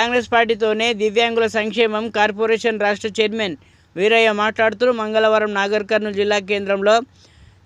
కాంగ్రెస్ పార్టీతోనే దివ్యాంగుల సంక్షేమం కార్పొరేషన్ రాష్ట్ర చైర్మన్ వీరయ్య మాట్లాడుతూ మంగళవారం నాగర్ కర్నూలు జిల్లా కేంద్రంలో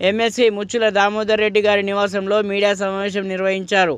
ఎమ్మెల్సీ ముచ్చుల దామోదర్ రెడ్డి గారి నివాసంలో మీడియా సమావేశం నిర్వహించారు.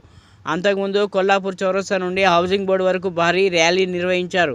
అంతకుముందు కొల్లాపూర్ చౌరస్తా నుండి హౌసింగ్ బోర్డు వరకు భారీ ర్యాలీ నిర్వహించారు.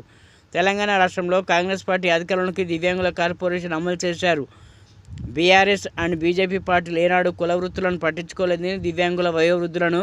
తెలంగాణ రాష్ట్రంలో కాంగ్రెస్ పార్టీ అధికారంలోకి దివ్యాంగుల కార్పొరేషన్ అమలు చేశారు. బీఆర్ఎస్ అండ్ బీజేపీ పార్టీలు ఏనాడు కుల వృత్తులను పట్టించుకోలేదని దివ్యాంగుల వయోవృద్ధులను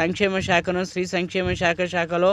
సంక్షేమ శాఖను స్త్రీ సంక్షేమ శాఖ శాఖలో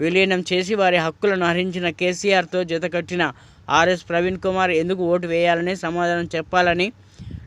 విలీనం చేసి వారి హక్కులను హరించిన కేసీఆర్తో జతకట్టిన ఆర్ఎస్ ప్రవీణ్ కుమార్ ఎందుకు ఓటు వేయాలని సమాధానం చెప్పాలని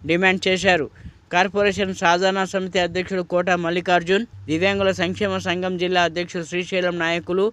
డిమాండ్ చేశారు. కార్పొరేషన్ సాధారణ సమితి అధ్యక్షుడు కోట మల్లికార్జున్ దివ్యాంగుల సంక్షేమ సంఘం జిల్లా అధ్యక్షుడు శ్రీశైలం నాయకులు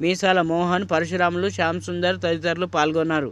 మీసాల మోహన్ పరశురాములు శ్యామ్ సుందర్ తదితరులు పాల్గొన్నారు.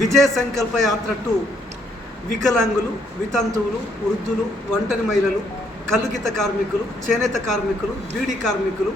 విజయ సంకల్ప యాత్ర టు వికలాంగులు వితంతువులు వృద్ధులు ఒంటరి మహిళలు కలుగిత కార్మికులు చేనేత కార్మికులు బీడీ కార్మికులు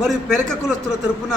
మరియు పెరక కులస్తుల తరపున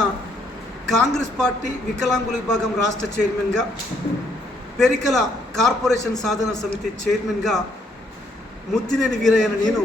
కాంగ్రెస్ పార్టీ వికలాంగుల విభాగం రాష్ట్ర చైర్మన్గా పెరికల కార్పొరేషన్ సాధన సమితి చైర్మన్గా ముద్దినేని వీరయ్యను నేను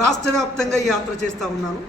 రాష్ట్ర వ్యాప్తంగా యాత్ర చేస్తూ ఉన్నాను.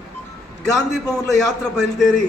గాంధీ భవన్లో యాత్ర బయలుదేరి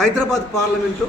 Hyderabad parliament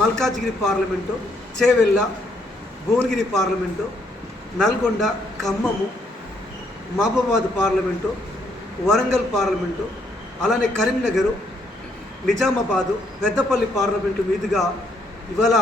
Malkajgiri parliament Chevella Bhuvanagiri parliament Nalgonda Khammam Mahabubabad parliament Warangal parliament అలానే కరీంనగరు నిజామాబాదు పెద్దపల్లి పార్లమెంటు మీదుగా ఇవాళ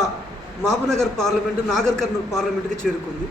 మహబూబ్నగర్ పార్లమెంటు నాగర్ కర్నూలు పార్లమెంటుకి చేరుకుంది.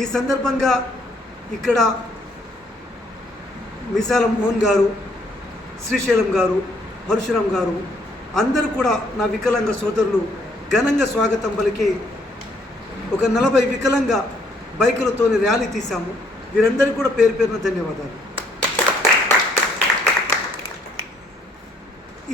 ఈ సందర్భంగా ఇక్కడ మిసాల మోహన్ గారు శ్రీశైలం గారు పరశురాం గారు అందరూ కూడా నా వికలాంగ సోదరులు ఘనంగా స్వాగతం పలికి ఒక నలభై వికలాంగ బైకులతోని ర్యాలీ తీసాము వీరందరికీ కూడా పేరు పేరున ధన్యవాదాలు.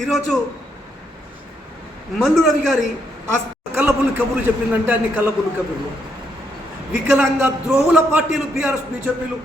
ఈరోజు మల్లు రవి గారి ఆ కళ్ళబుల్లి కబుర్లు చెప్పిందంటే అన్ని కళ్ళబుల్లి కబుర్లు. వికలాంగ ద్రోహుల పార్టీలు బీఆర్ఎస్ బీజేపీలు.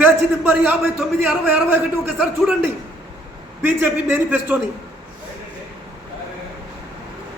పేజీ నెంబర్ యాభై తొమ్మిది అరవై అరవై ఒకటి ఒకసారి చూడండి. బీజేపీ మేనిఫెస్టోని.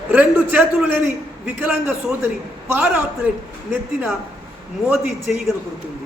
రెండు చేతులు లేని వికలాంగ సోదరి పారా నెత్తిన మోదీ చేయి కనపడుతుంది.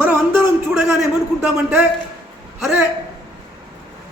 మనం అందరం చూడగానే ఏమనుకుంటామంటే అరే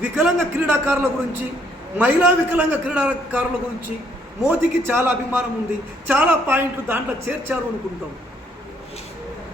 వికలాంగ క్రీడాకారుల గురించి మహిళా వికలాంగ క్రీడాకారుల గురించి మోదీకి చాలా అభిమానం ఉంది. చాలా పాయింట్లు దాంట్లో చేర్చారు అనుకుంటాం.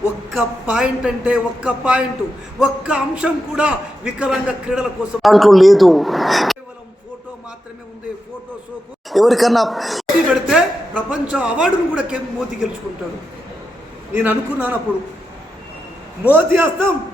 ఒక్క పాయింట్ అంటే ఒక్క పాయింట్ ఒక్క అంశం కూడా వికలాంగ క్రీడల కోసం దాంట్లో లేదు. కేవలం ఫోటో మాత్రమే ఉంది. ఫోటో సోకు ఎవరికన్నా పెడితే ప్రపంచ అవార్డును కూడా కే మోదీ గెలుచుకుంటాడు. నేను అనుకున్నాను అప్పుడు. మోదీ హస్తం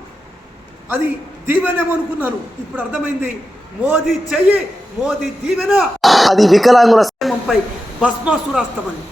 అది దీవెనేమో అనుకున్నాను ఇప్పుడు అర్థమైంది. మోదీ చెయ్యి మోదీ దీవెన. అది వికలాంగుల క్షేమంపై భస్మాసురాస్తమని.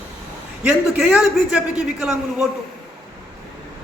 ఎందుకు వేయాలి బీజేపీకి వికలాంగులు ఓటు?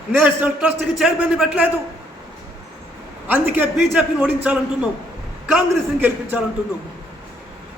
నేషనల్ ట్రస్ట్కి చైర్మన్ని పెట్టలేదు. అందుకే బీజేపీని ఓడించాలంటున్నాం. కాంగ్రెస్ని గెలిపించాలంటున్నాం.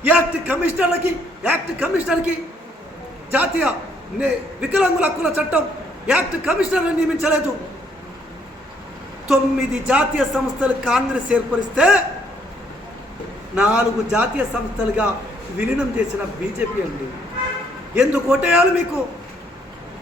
యాక్ట్ కమిషనర్లకి యాక్ట్ కమిషనర్కి జాతీయ వికలాంగుల హక్కుల చట్టం యాక్ట్ కమిషనర్ని నియమించలేదు. తొమ్మిది జాతీయ సంస్థలు కాంగ్రెస్ ఏర్పరిస్తే నాలుగు జాతీయ సంస్థలుగా విలీనం చేసిన బీజేపీ అండి. ఎందుకు ఓటేయాలి మీకు?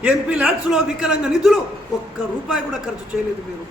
ఎంపీ ల్యాడ్స్లో వికలాంగ నిధులు ఒక్క రూపాయి కూడా ఖర్చు చేయలేదు మీరు.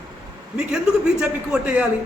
మీకెందుకు బీజేపీకి ఓటేయాలి?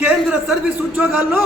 కేంద్ర సర్వీస్ ఉద్యోగాల్లో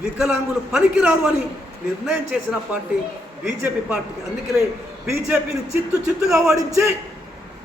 వికలాంగులు పనికిరారు అని నిర్ణయం చేసిన పార్టీ బీజేపీ పార్టీ. అందుకనే బీజేపీని చిత్తు చిత్తుగా ఓడించి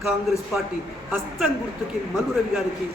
కాంగ్రెస్ పార్టీ హస్తం గుర్తుకి మల్లు రవి గారికి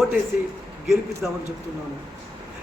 ఓటేసి గెలిపిద్దామని చెప్తున్నాను.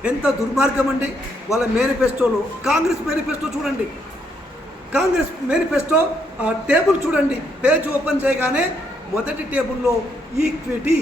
ఎంత దుర్మార్గం అండి వాళ్ళ మేనిఫెస్టోలో కాంగ్రెస్ మేనిఫెస్టో చూడండి. కాంగ్రెస్ మేనిఫెస్టో ఆ టేబుల్ చూడండి. పేజ్ ఓపెన్ చేయగానే మొదటి టేబుల్లో ఈక్విటీ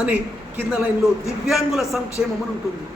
అని కింద లైన్లో దివ్యాంగుల సంక్షేమం అని ఉంటుంది.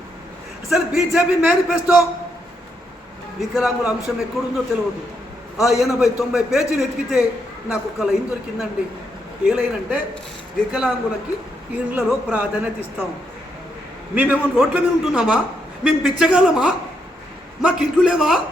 అసలు బీజేపీ మేనిఫెస్టో వికలాంగుల అంశం ఎక్కడుందో తెలియదు ఆ ఎనభై తొంభై పేజీలు ఎతికితే నాకు ఒక లైన్ దొరికిందండి. ఏ లైన్ అంటే వికలాంగులకి ఇండ్లలో ప్రాధాన్యత ఇస్తాం. మేమేమో రోడ్ల మీద ఉంటున్నామా? మేము పిచ్చగలమా మాకు ఇంట్లో లేవా?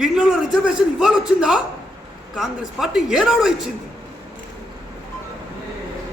ఇండ్లలో రిజర్వేషన్ ఇవ్వాలొచ్చిందా? కాంగ్రెస్ పార్టీ ఏనాడో ఇచ్చింది.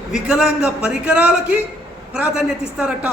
వికలాంగ పరికరాలకి ప్రాధాన్యత ఇస్తారట.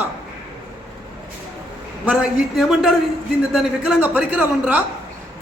మరి వీటిని ఏమంటారు? దీన్ని దాని వికలాంగ పరికరాలు అనరా?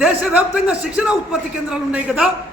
దేశవ్యాప్తంగా శిక్షణ ఉత్పత్తి కేంద్రాలు ఉన్నాయి కదా.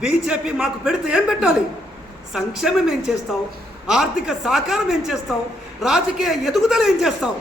బీజేపీ మాకు పెడితే ఏం పెట్టాలి? సంక్షేమం ఏం చేస్తావు? ఆర్థిక సహకారం ఏం చేస్తావు? రాజకీయ ఎదుగుదల ఏం చేస్తావు?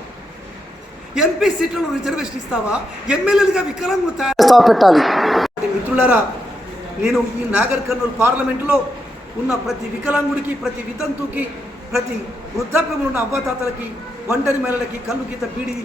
ఎంపీ సీట్లను రిజర్వేషన్ ఇస్తావా? ఎమ్మెల్యేలుగా వికలాంగులు తయారు పెట్టాలి? మిత్రులారా నేను ఈ నాగర్ కర్నూలు పార్లమెంటులో ఉన్న ప్రతి వికలాంగుడికి ప్రతి వితంతుకి ప్రతి వృద్ధాప్యంలో ఉన్న అవ్వతాతలకి ఒంటరి మహిళలకి కళ్ళు గీత బీడి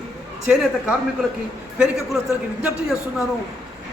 చేనేత కార్మికులకి పెరిక కులస్తులకి విజ్ఞప్తి చేస్తున్నాను.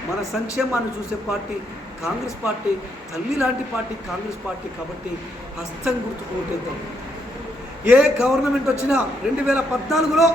మన సంక్షేమాన్ని చూసే పార్టీ కాంగ్రెస్ పార్టీ తల్లి లాంటి పార్టీ కాంగ్రెస్ పార్టీ కాబట్టి హస్తం గుర్తుకు ఓటేద్దాం. ఏ గవర్నమెంట్ వచ్చినా రెండు వేల పద్నాలుగులో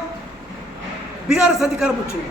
బీఆర్ఎస్ అధికారం వచ్చింది.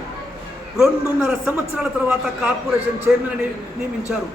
రెండున్నర సంవత్సరాల తర్వాత కార్పొరేషన్ చైర్మన్ అని నియమించారు.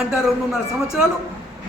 అంటే రెండున్నర సంవత్సరాలు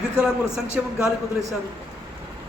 వికలాంగుల సంక్షేమం గాలి వదిలేశారు.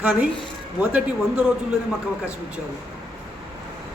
కానీ మొదటి వంద రోజుల్లోనే మాకు అవకాశం ఇచ్చారు.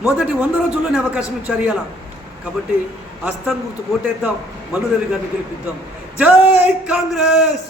మొదటి వంద రోజుల్లోనే అవకాశం ఇచ్చారు ఇలా కాబట్టి అస్తం గుర్తు కోటేద్దాం మల్లుదేవి గారిని గెలిపిద్దాం. జై కాంగ్రెస్!